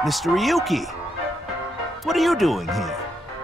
Mr. Ryuki. What are you doing here?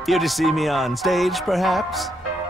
Here to see me on stage, perhaps?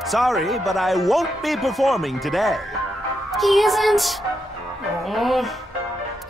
Sorry, but I won't be performing today. He isn't.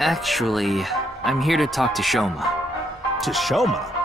Actually, I'm here to talk to Shoma. To Shoma?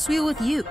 Ferris wheel with you?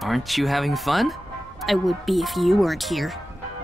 Aren't you having fun? I would be if you weren't here.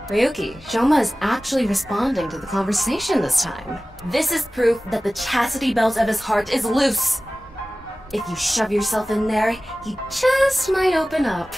Ryuki, Shoma is actually responding to the conversation this time. This is proof that the chastity belt of his heart is loose. If you shove yourself in there, he just might open up.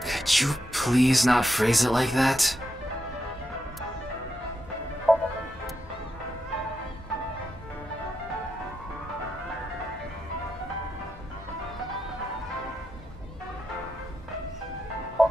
Could you please not phrase it like that?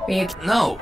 Ryuki, No!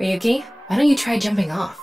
Ryuki, why don't you try jumping off?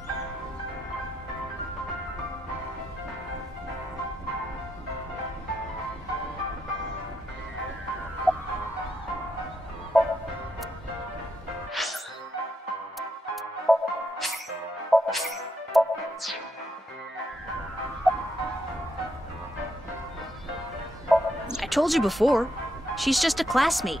Told you before. She's just a classmate.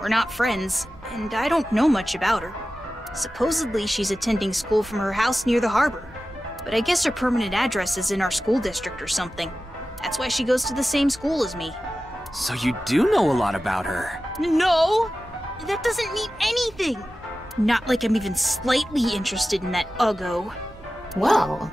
We're not friends, and I don't know much about her. Supposedly, she's attending school from her house near the harbor. But I guess her permanent address is in our school district or something. That's why she goes to the same school as me. So you do know a lot about her. No! That doesn't mean anything! Not like I'm even slightly interested in that Uggo. Well,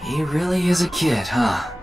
He really is a kid, huh?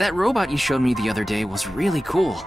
That robot you showed me the other day was really cool.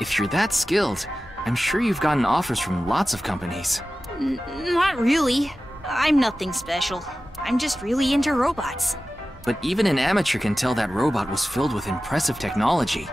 If you're that skilled, I'm sure you've gotten offers from lots of companies. N- not really. I'm nothing special. I'm just really into robots. But even an amateur can tell that robot was filled with impressive technology.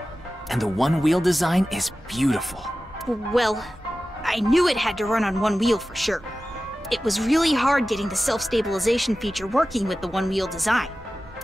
And the one-wheel design is beautiful. Well, I knew it had to run on one wheel for sure. It was really hard getting the self-stabilization feature working with the one-wheel design.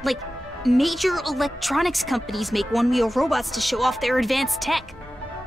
Like, major electronics companies make one-wheel robots to show off their advanced tech.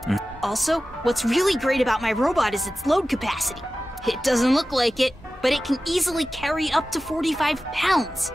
Mm. Also, what's really great about my robot is its load capacity. It doesn't look like it, but it can easily carry up to 45 pounds.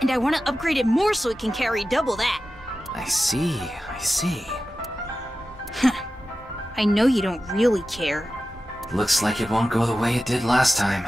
And I want to upgrade it more so it can carry double that. I see, I see. I know you don't really care. Looks like it won't go the way it did last time.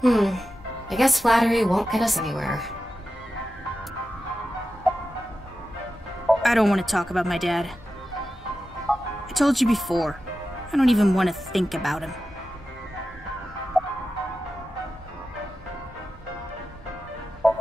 hmm. I guess flattery won't get us anywhere. I don't want to talk about my dad. I told you before. I don't even want to think about him.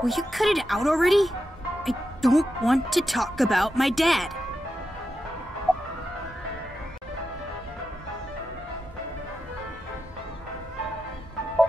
Will you cut it out already? I don't want to talk about my dad.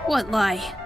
What lie?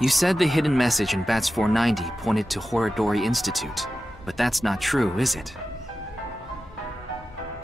You said the hidden message in Bats 490 pointed to Horodori Institute, but that's not true, is it?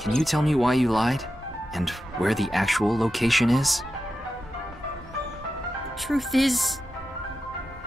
Can you tell me why you lied? And where the actual location is? Truth is,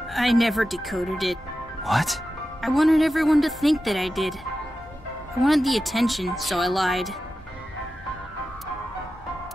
I never decoded it. What? I wanted everyone to think that I did. I wanted the attention, so I lied.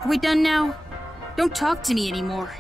Are we done now? Don't talk to me anymore.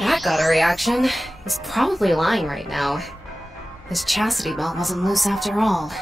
That got a reaction. He's probably lying right now. His chastity belt wasn't loose after all.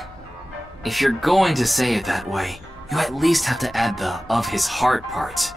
If you're going to say it that way, you at least have to add the of his heart part.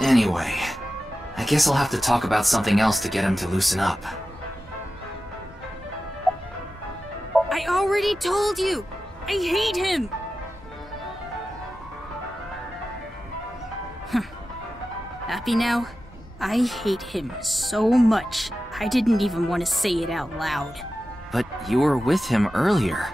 Anyway, I guess I'll have to talk about something else to get him to loosen up. I already told you! I hate him! Happy now? I hate him so much, I didn't even want to say it out loud. But you were with him earlier.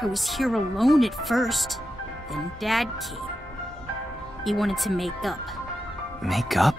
I was here alone at first. Then Dad came. He wanted to make up. Make up?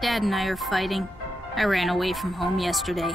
Dad and I are fighting. I ran away from home yesterday.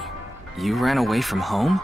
You ran away from home?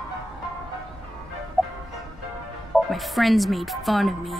My friends made fun of me.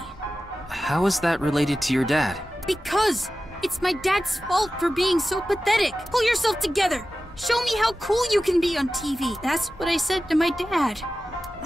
How is that related to your dad? Because it's my dad's fault for being so pathetic. Pull yourself together. Show me how cool you can be on TV. That's what I said to my dad.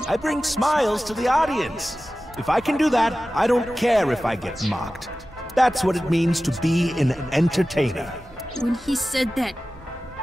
I bring smiles to the audience. If I can do that, I don't care if I get mocked. That's what it means to be an entertainer. When he said that,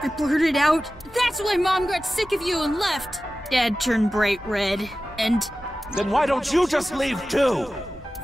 I blurted out, That's why mom got sick of you and left. Dad turned bright red, and Then why don't you just leave too?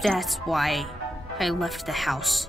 that's why I left the house.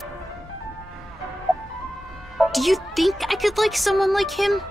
Do you think I could like someone like him?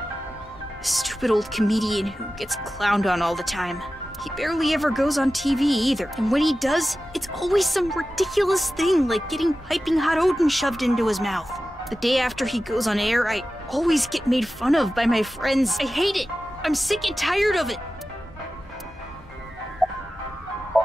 A stupid old comedian who gets clowned on all the time. He barely ever goes on TV either, and when he does, it's always some ridiculous thing like getting piping hot oden shoved into his mouth. The day after he goes on air, I always get made fun of by my friends. I hate it. I'm sick and tired of it.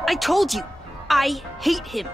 I told you, I hate him.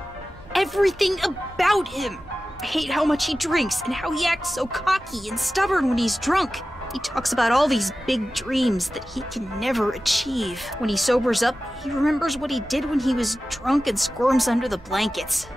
Everything about him. I hate how much he drinks and how he acts so cocky and stubborn when he's drunk. He talks about all these big dreams that he can never achieve. When he sobers up, he remembers what he did when he was drunk and squirms under the blankets.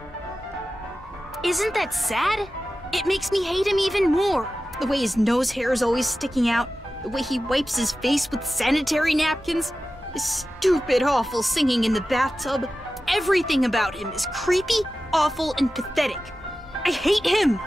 Isn't that sad? It makes me hate him even more. The way his nose hair is always sticking out, the way he wipes his face with sanitary napkins, his stupid, awful singing in the bathtub. Everything about him is creepy, awful, and pathetic. I hate him!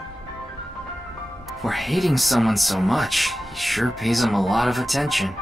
For hating someone so much, he sure pays him a lot of attention.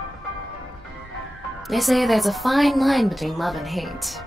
They say there's a fine line between love and hate.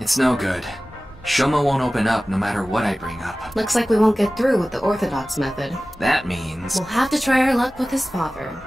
It's no good. Shoma won't open up no matter what I bring up. Looks like we won't get through with the Orthodox method. That means. We'll have to try our luck with his father.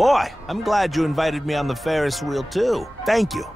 Boy, I'm glad you invited me on the Ferris wheel too. Thank you.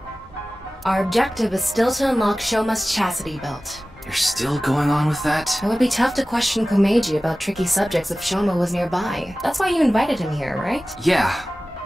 Our objective is still to unlock Shoma's chastity belt. You're still going on with that? It would be tough to question Komeiji about tricky subjects if Shoma was nearby. That's why you invited him here, right? Yeah,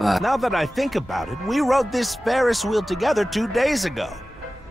but. Now that I think about it, we rode this Ferris wheel together two days ago.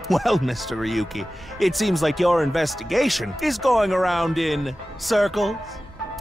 Well, Mr. Ryuki, it seems like your investigation is going around in circles.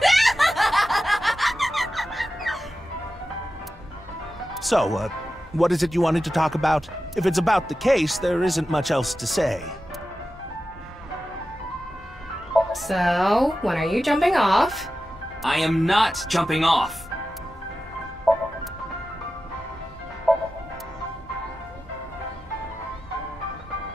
so, uh, what is it you wanted to talk about? If it's about the case, there isn't much else to say. So, when are you jumping off? I am not jumping off!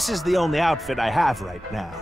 This is the only outfit I have right now.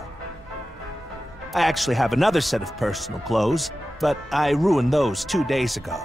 I actually have another set of personal clothes, but I ruined those two days ago.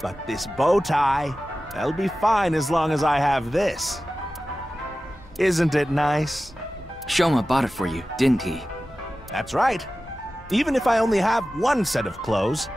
But this bow tie, that'll be fine as long as I have this. Isn't it nice? Shoma bought it for you, didn't he? That's right. Even if I only have one set of clothes.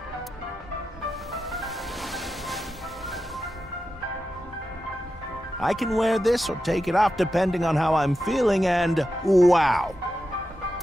I can wear this or take it off depending on how I'm feeling, and wow.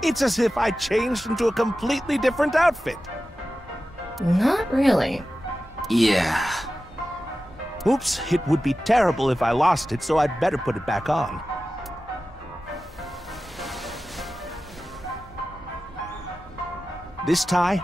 It's as if I changed into a completely different outfit. Not really. Yeah. Oops, it would be terrible if I lost it, so I'd better put it back on. This tie,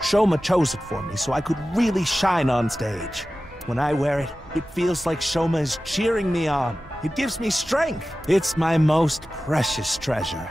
Shoma chose it for me so I could really shine on stage. When I wear it, it feels like Shoma is cheering me on. It gives me strength. It's my most precious treasure.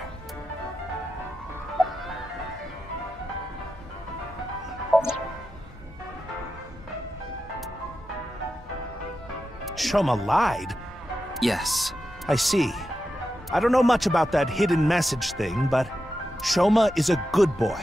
Shoma lied. Yes. I see. I don't know much about that hidden message thing, but Shoma is a good boy.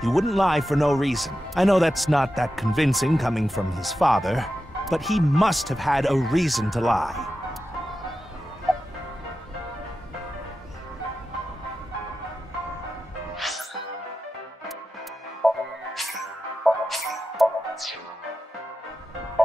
He wouldn't lie for no reason. I know that's not that convincing coming from his father, but he must have had a reason to lie.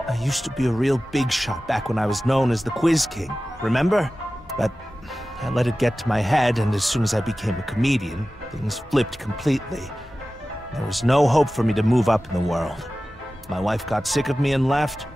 I used to be a real big shot back when I was known as the Quiz King, remember? But I let it get to my head, and as soon as I became a comedian, things flipped completely. There was no hope for me to move up in the world. My wife got sick of me and left.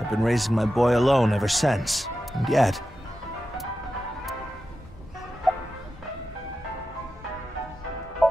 I've been raising my boy alone ever since. And yet...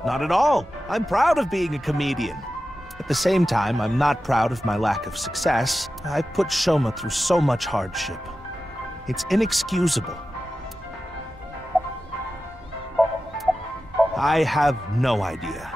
Not at all. I'm proud of being a comedian. At the same time, I'm not proud of my lack of success. I've put Shoma through so much hardship. It's inexcusable. I have no idea.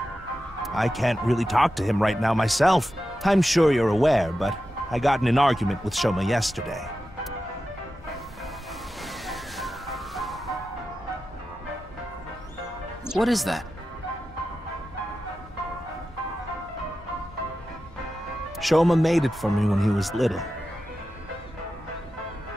I can't really talk to him right now myself. I'm sure you're aware, but I got in an argument with Shoma yesterday. What is that? Shoma made it for me when he was little.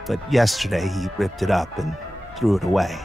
But yesterday he ripped it up and threw it away.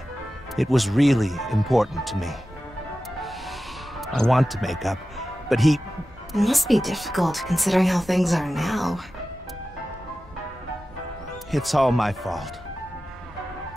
It was really important to me. I want to make up, but he... It must be difficult considering how things are now. It's all my fault.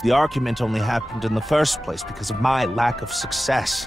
The argument only happened in the first place because of my lack of success.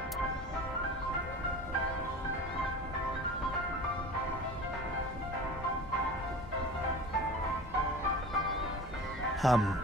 Um,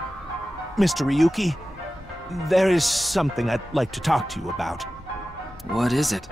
Mr. Ryuki, there is something I'd like to talk to you about. What is it?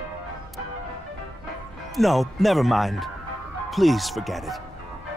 No, never mind. Please forget it.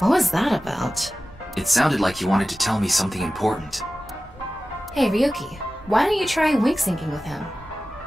What was that about? It sounded like you wanted to tell me something important. Hey, Ryuki, why don't you try Wink Psyncing with him?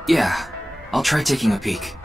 Yeah, I'll try taking a peek.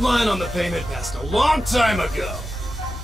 Deadline on the payment passed a long time ago.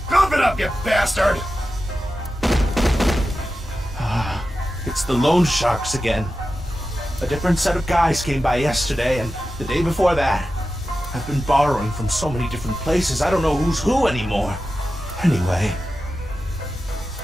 Cough it up, you bastard! It's the loan sharks again. A different set of guys came by yesterday and the day before that. I've been borrowing from so many different places, I don't know who's who anymore. Anyway,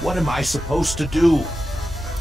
what am I supposed to do?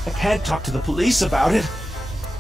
I can't talk to the police about it.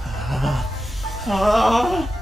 Ah. Ah.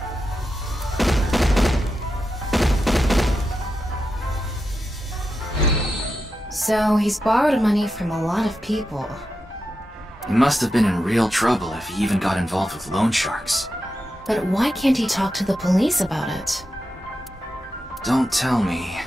So, he's borrowed money from a lot of people. He must have been in real trouble if he even got involved with loan sharks. But why can't he talk to the police about it? Don't tell me.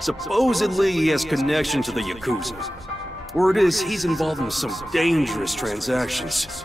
Supposedly he has connection to the Yakuza. Word is he's involved in some dangerous transactions.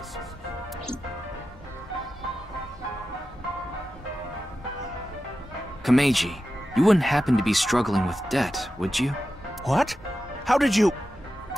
Komeiji, you wouldn't happen to be struggling with debt, would you? What? How did you...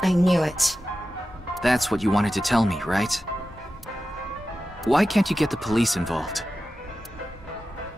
I knew it. That's what you wanted to tell me, right? Why can't you get the police involved?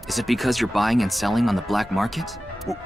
Is it because you're buying and selling on the black market?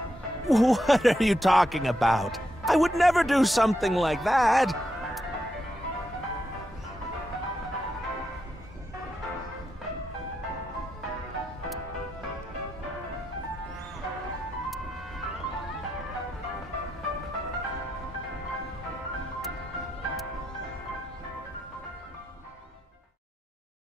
What are you talking about? I would never do something like that.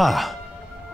Huh.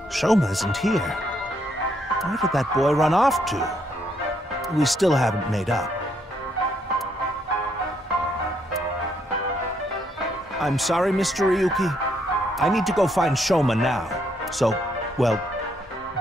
Shoma isn't here. Where did that boy run off to? We still haven't made up. I'm sorry, Mr. Ryuki. I need to go find Shoma now. So, well,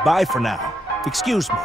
bye for now. Excuse me.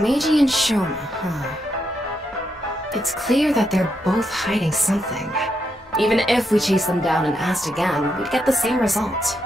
Meiji and Shoma? It's clear that they're both hiding something. Even if we chase them down and asked again, we'd get the same result.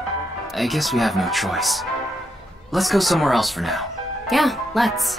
I guess we have no choice. Let's go somewhere else for now. Yeah, let's.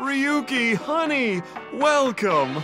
Ryuki, honey, welcome.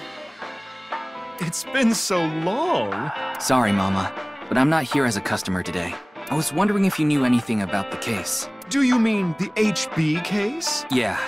It's been so long. Sorry, Mama, but I'm not here as a customer today. I was wondering if you knew anything about the case. Do you mean the HB case? Yeah.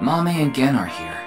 Mame and Gen are here.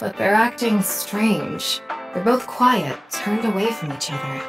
But they're acting strange. They're both quiet, turned away from each other.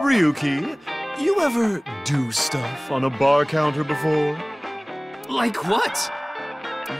Ryuki, you ever do stuff on a bar counter before? Like what?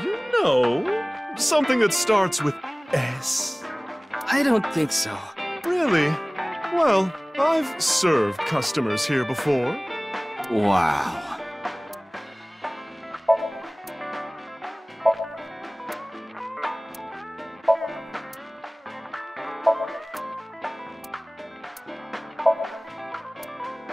You know, something that starts with S. I don't think so. Really? Well, I've served customers here before. Wow.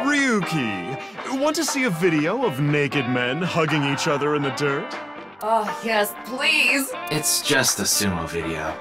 Ryuki, want to see a video of naked men hugging each other in the dirt? Oh, yes, please! It's just a sumo video.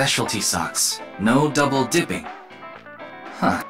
Specialty socks. No double dipping. Huh.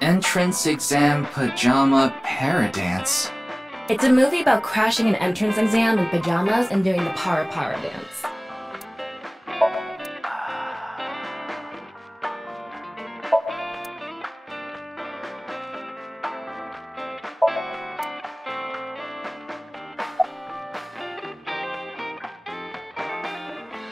Entrance exam pajama paradance. It's a movie about crashing an entrance exam in pajamas and doing the para para dance.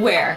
Where?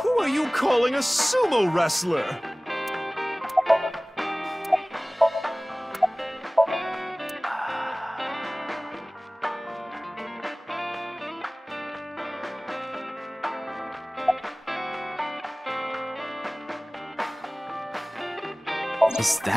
Who are you calling a sumo wrestler?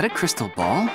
That a crystal ball?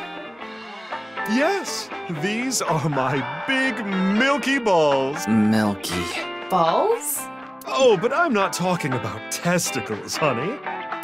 Yes, these are my big milky balls. Milky. Balls? Oh, but I'm not talking about testicles, honey.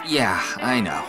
Yeah, I know.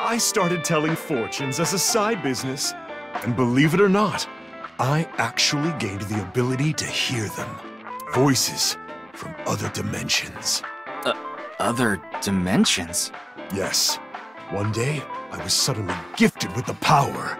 I started telling fortunes as a side business. And believe it or not, I actually gained the ability to hear them. Voices from other dimensions. Uh, other dimensions? Yes, one day I was suddenly gifted with the power.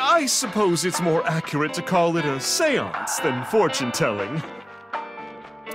I suppose it's more accurate to call it a seance than fortune telling.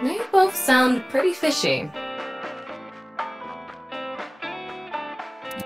They both sound pretty fishy.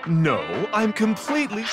No, I'm completely.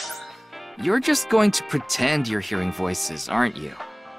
You're just going to pretend you're hearing voices, aren't you?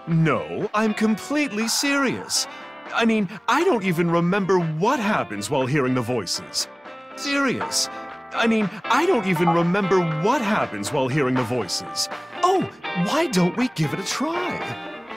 No, I'm completely serious. I mean, I don't even remember what happens while hearing the voices. Serious. I mean, I don't even remember what happens while hearing the voices. Oh, why don't we give it a try?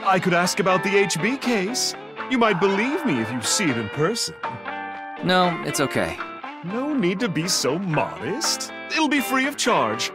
I could ask about the HB case. You might believe me if you see it in person. No, it's okay. No need to be so modest. It'll be free of charge.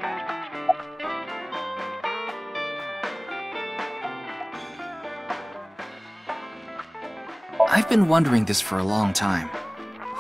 I've been wondering this for a long time.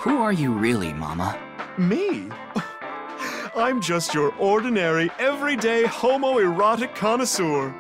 Who are you really, Mama? Me? I'm just your ordinary, everyday homoerotic connoisseur.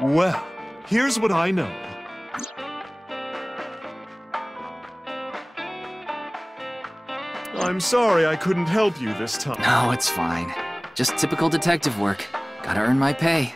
Well, here's what I know. I'm sorry I couldn't help you this time. No, it's fine. Just typical detective work. Gotta earn my pay.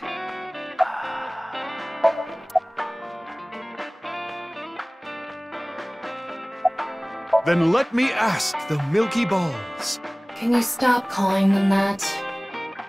Then let me ask the Milky Balls. Can you stop calling them that?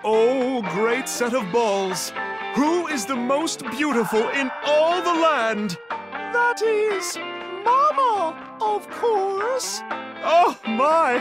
Oh, great set of balls! Who is the most beautiful in all the land? That is Mama, of course. Oh my,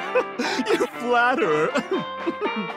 you flatter.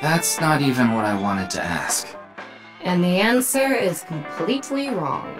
That's not even what I wanted to ask. And the answer is completely wrong.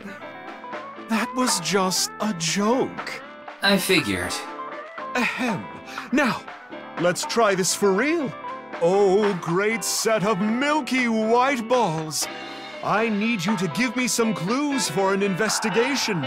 that was just a joke. I figured. Ahem. Now, let's try this for real. Oh, great set of milky white balls. I need you to give me some clues for an investigation.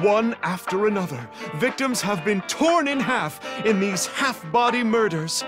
One after another, victims have been torn in half in these half-body murders.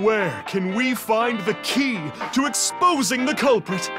Where can we find the key to exposing the culprit?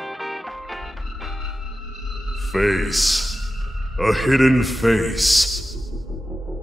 Face. A hidden face.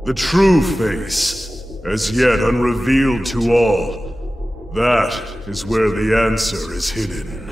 The true face, as yet unrevealed to all. That is where the answer is hidden.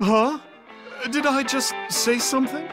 Huh? Did I just say something?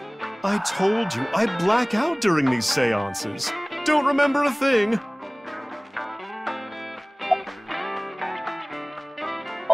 I told you, I black out during these seances. Don't remember a thing.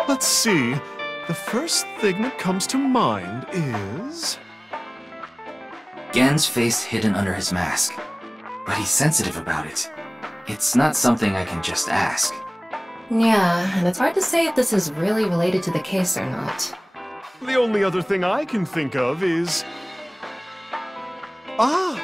Let's see. The first thing that comes to mind is... Gen's face hidden under his mask. But he's sensitive about it. It's not something I can just ask. Yeah, and it's hard to say if this is really related to the case or not. The only other thing I can think of is... Ah!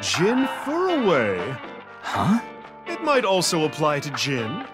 Jin Furaway. Huh? It might also apply to Jin.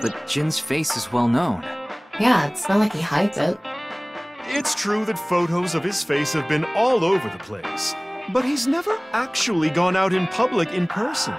But Jin's face is well known. Yeah, it's not like he hides it. It's true that photos of his face have been all over the place, but he's never actually gone out in public in person.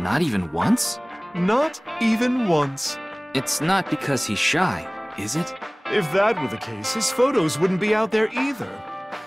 Not even once? Not even once. It's not because he's shy, is it? If that were the case, his photos wouldn't be out there either.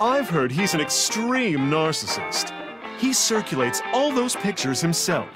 I've heard he's an extreme narcissist. He circulates all those pictures himself.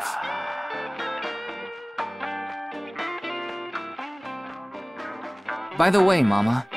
By the way, Mama,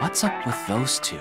what's up with those two?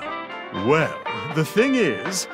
Well, the thing is,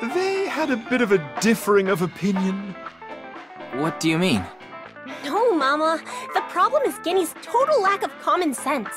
they had a bit of a differing of opinion. What do you mean? No, Mama. The problem is Genny's total lack of common sense.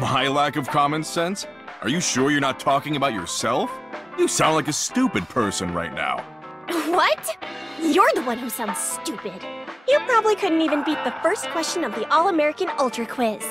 My lack of common sense? Are you sure you're not talking about yourself? You sound like a stupid person right now. What? You're the one who sounds stupid. You probably couldn't even beat the first question of the All-American Ultra Quiz.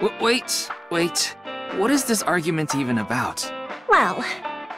W wait, wait. What is this argument even about? Well,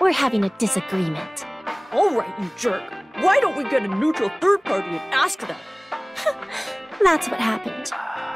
we're having a disagreement. All right, you jerk. Why don't we get a neutral third party and ask them? That's what happened.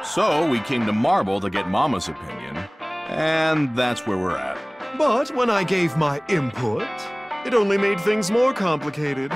So we came to Marble to get Mama's opinion, and that's where we're at. But when I gave my input, it only made things more complicated.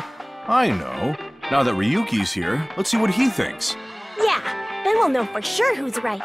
I know. Now that Ryuki's here, let's see what he thinks. Yeah, then we'll know for sure who's right.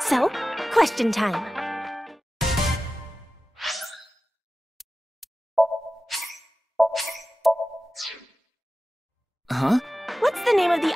So, question time.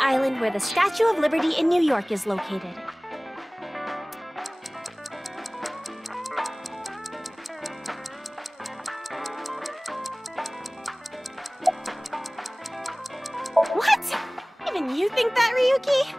Island where the Statue of Liberty in New York is located? What? Even you think that, Ryuki?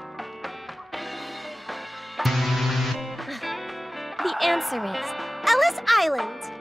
The answer is Ellis Island.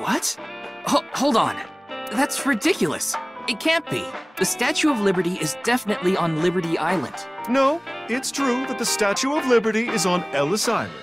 What? Ho hold on. That's ridiculous. It can't be. The Statue of Liberty is definitely on Liberty Island. No, it's true that the Statue of Liberty is on Ellis Island.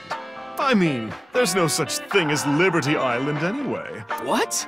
I mean, there's no such thing as Liberty Island anyway. What?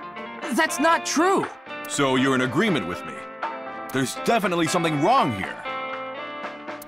That's not true. So you're in agreement with me? There's definitely something wrong here.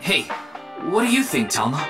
Hey, what do you think, Telma?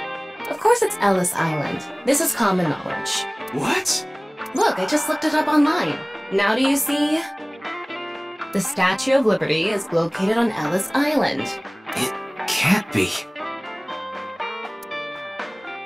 Of course it's Ellis Island. This is common knowledge. What? Look, I just looked it up online. Now do you see? The Statue of Liberty is located on Ellis Island. It can't be.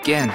Again,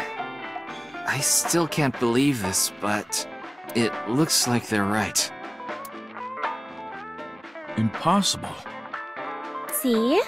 I still can't believe this, but it looks like they're right. Impossible. See?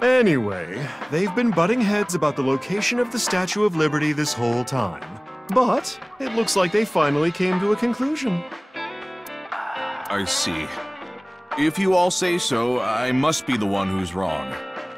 Anyway, they've been butting heads about the location of the Statue of Liberty this whole time. But it looks like they finally came to a conclusion. I see. If you all say so, I must be the one who's wrong.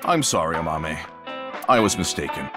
I'm sorry, Amame. I was mistaken.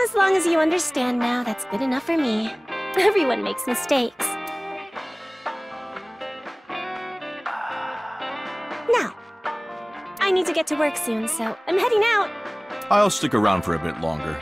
As long as you understand now, that's good enough for me. Everyone makes mistakes. Now, I need to get to work soon, so I'm heading out. I'll stick around for a bit longer.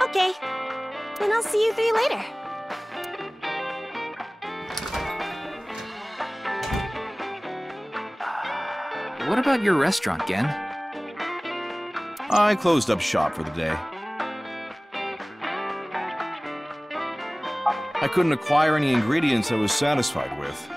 Okay. Then I'll see you three later. What about your restaurant, Gen? I closed up shop for the day. I couldn't acquire any ingredients I was satisfied with.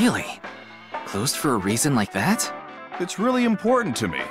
Really? Closed for a reason like that? It's really important to me.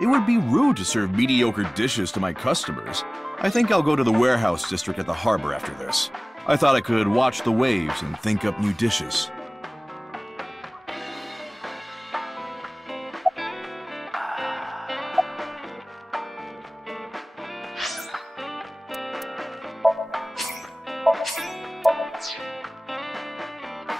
It would be rude to serve mediocre dishes to my customers. I think I'll go to the warehouse district at the harbor after this. I thought I could watch the waves and think up new dishes.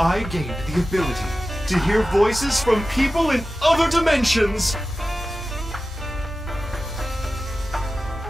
I gained the ability to hear voices from people in other dimensions.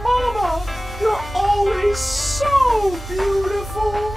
Mama, you're always so beautiful.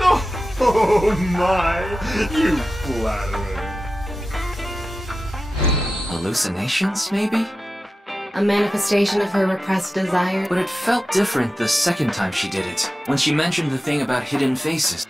Oh my, you flattering. Hallucinations, maybe? A manifestation of her repressed desire. But it felt different the second time she did it, when she mentioned the thing about hidden faces.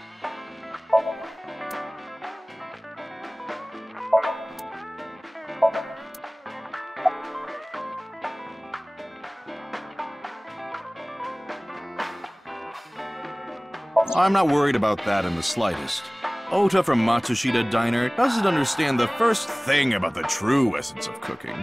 I'm not worried about that in the slightest. Ota from Matsushita Diner doesn't understand the first thing about the true essence of cooking.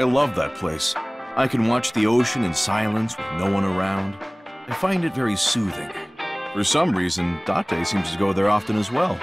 I love that place. I can watch the ocean in silence with no one around. I find it very soothing. For some reason, Date seems to go there often as well.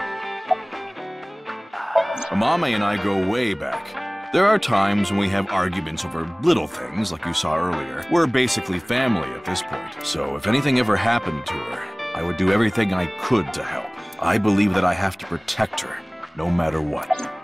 Amame and I go way back. There are times when we have arguments over little things, like you saw earlier. We're basically family at this point, so if anything ever happened to her, I would do everything I could to help. I believe that I have to protect her, no matter what.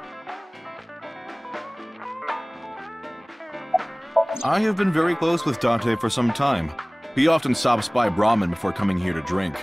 I have been very close with Date for some time. He often stops by Brahmin before coming here to drink.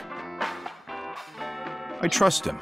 I trust him.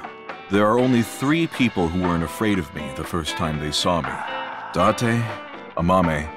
There are only three people who weren't afraid of me the first time they saw me. Date, Amame,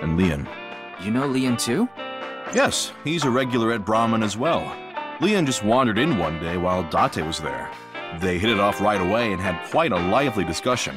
and Leon. You know Leon too? Yes, he's a regular at Brahmin as well. Leon just wandered in one day while Date was there. They hit it off right away and had quite a lively discussion.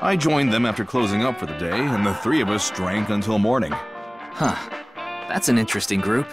I joined them after closing up for the day, and the three of us drank until morning. Huh. That's an interesting group.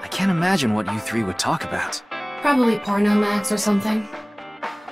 I can't imagine what you three would talk about. Probably porno mags or something.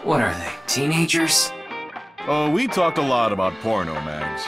What are they, teenagers? Oh, we talked a lot about porno mags.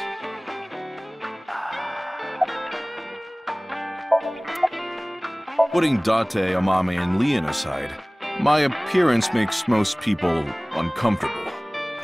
Putting Date, Amame, and Leon aside, my appearance makes most people uncomfortable.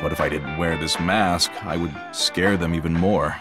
But if I didn't wear this mask, I would scare them even more.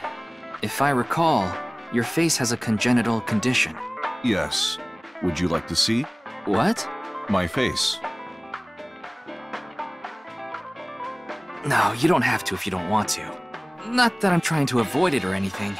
If I recall, your face has a congenital condition. Yes. Would you like to see? What? My face. No, you don't have to if you don't want to. Not that I'm trying to avoid it or anything.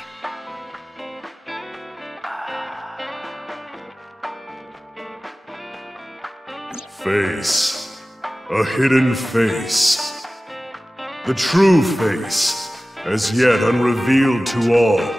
Face. A hidden face. The true face, as yet unrevealed to all.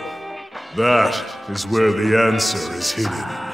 That is where the answer is hidden.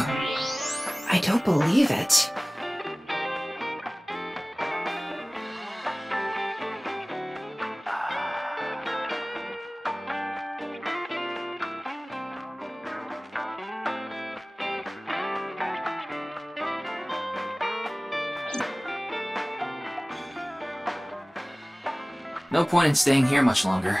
Point in staying here much longer.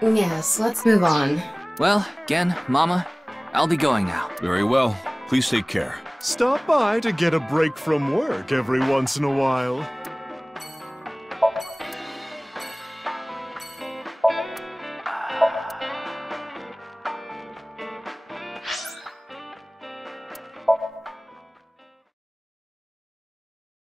Yes, let's move on. Well, Gen, Mama, I'll be going now. Very well. Please take care. Stop by to get a break from work every once in a while.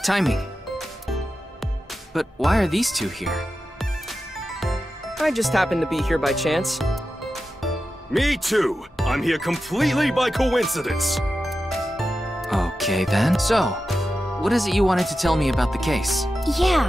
Good timing. But why are these two here? I just happened to be here by chance. Me too. I'm here completely by coincidence. Okay then. So, what is it you wanted to tell me about the case? Yeah,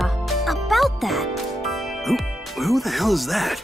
about that. Who, who the hell is that?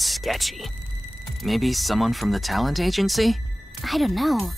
Sketchy. Maybe someone from the talent agency? I don't know.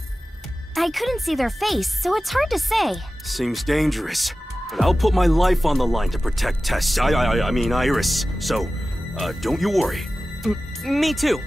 I couldn't see their face, so it's hard to say. Seems dangerous. But I'll put my life on the line to protect Tess. I, I, I mean Iris. So, uh, don't you worry. Me too.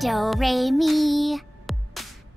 Do, re, mi.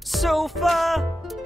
Sofa!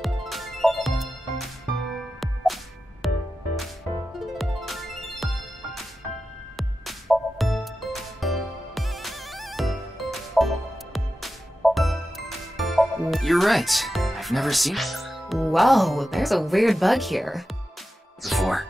You're right. I've never seen it Whoa, there's a weird bug here. before.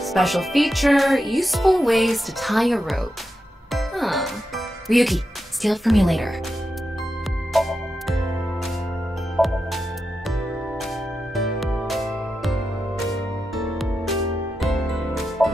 Special feature, useful ways to tie a rope. Huh. Ryuki, steal it from me later.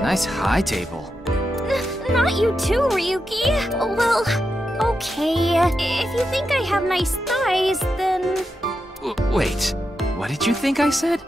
Nice high table. Not you too, Ryuki. Well, okay. If you think I have nice thighs, then. W- wait, what did you think I said?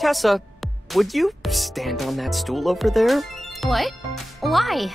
Tessa, would you stand on that stool over there? What? Why?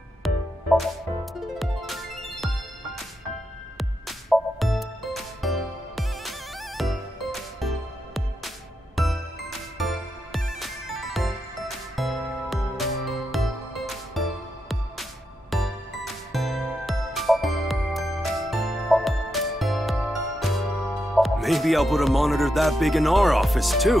Monitor that big in our office too.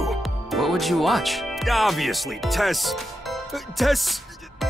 What would you watch? Obviously, Tess. uh, Tess.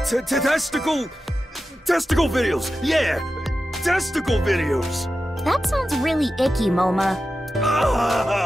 T- t- testicle. Testicle videos. Yeah, testicle videos. That sounds really icky, Moma. Ah!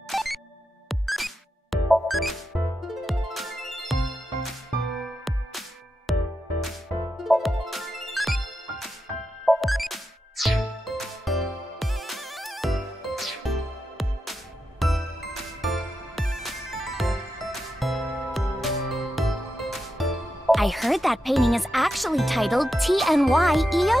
I heard that painting is actually titled TNYEO.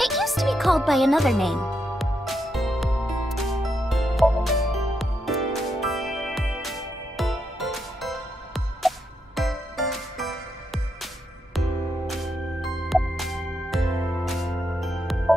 It used to be called by another name.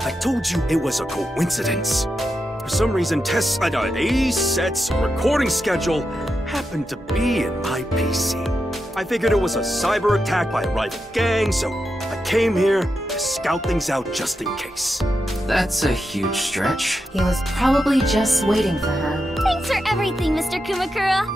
I told you it was a coincidence. For some reason, Tess, uh, uh, A-Set's recording schedule happened to be in my PC. I figured it was a cyber attack by a rival gang, so I came here to scout things out just in case. That's a huge stretch. He was probably just waiting for her. Thanks for everything, Mr. Kumakura.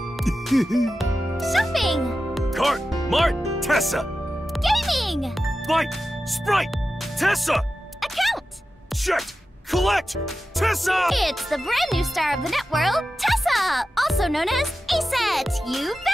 Shopping! Cart, Mart, Tessa! Gaming! Bite, Sprite, Tessa! Account! Check, collect, Tessa! It's the brand new star of the net world, Tessa! Also known as ASET, you bet!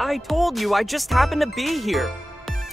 I told you I just happened to be here.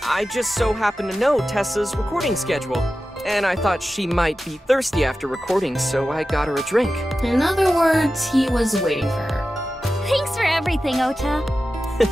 I just so happened to know Tessa's recording schedule. And I thought she might be thirsty after recording, so I got her a drink. In other words, he was waiting for her. Thanks for everything, Ota.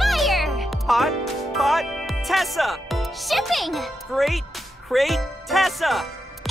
Fire! Hot, hot, Tessa! Shipping! Great, great, Tessa!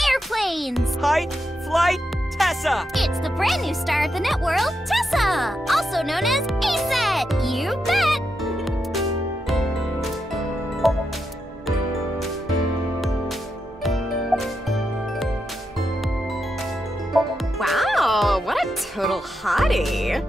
Airplanes! Height, flight, Tessa! It's the brand new star of the net world, Tessa! Also known as ASET, you bet! Wow, what a total hottie.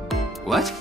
What?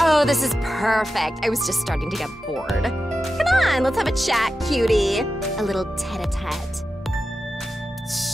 Oh, this is perfect. I was just starting to get bored. Come on, let's have a chat, cutie. A little tete-a-tete.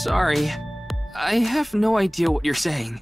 Sorry. I have no idea what you're saying.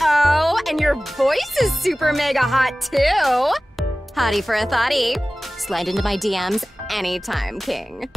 Oh, and your voice is super mega hot too. Hottie for a thottie. Slide into my DMs anytime, King.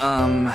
Um,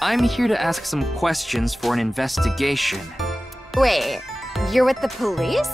I'm here to ask some questions for an investigation. Wait, you're with the police?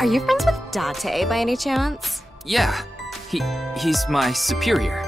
Are you friends with Date by any chance? Yeah, he he's my superior.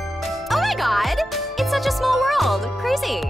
Oh my god! It's such a small world. Crazy.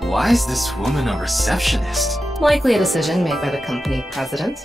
Why is this woman a receptionist? Likely a decision made by the company president.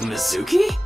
Mizuki?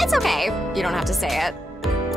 It's okay. You don't have to say it.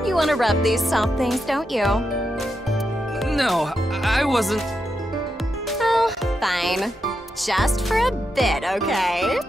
You want to rub these soft things, don't you? No, I wasn't. Oh, fine. Just for a bit, okay?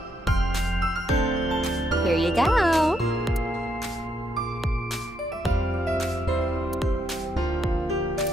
Here you go.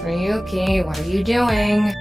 Ryuki, what are you doing?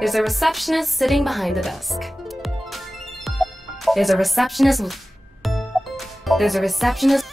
There's a receptionist sitting behind the desk. There's a receptionist with... There's a receptionist...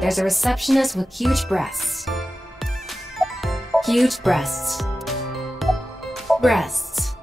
There's a receptionist with huge breasts. Huge breasts. Breasts.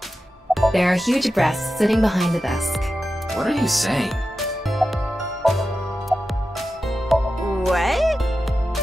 There are huge breasts sitting behind the desk. What are you saying? What?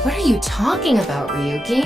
What are you talking about, Ryuki?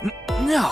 N no!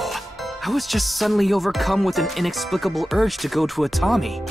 I was just suddenly overcome with an inexplicable urge to go to Atami.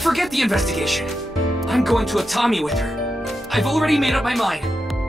Forget the investigation. I'm going to Atami with her. I've already made up my mind.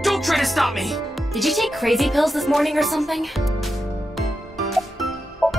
Don't try to stop me! Did you take crazy pills this morning or something?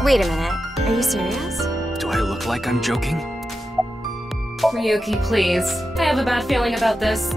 Wait a minute. Are you serious? Do I look like I'm joking? Ryuki, please. I have a bad feeling about this.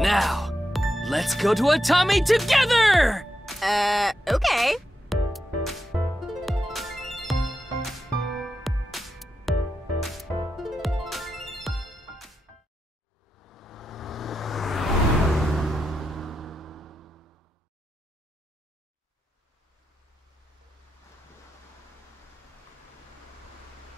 Now, let's go to Atami together! Uh, okay.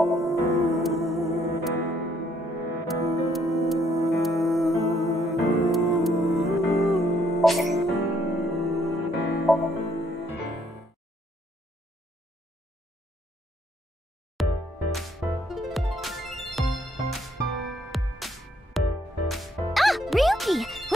Ah,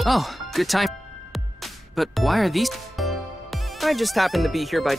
oh, good time. But why are these? I just happened to be here by.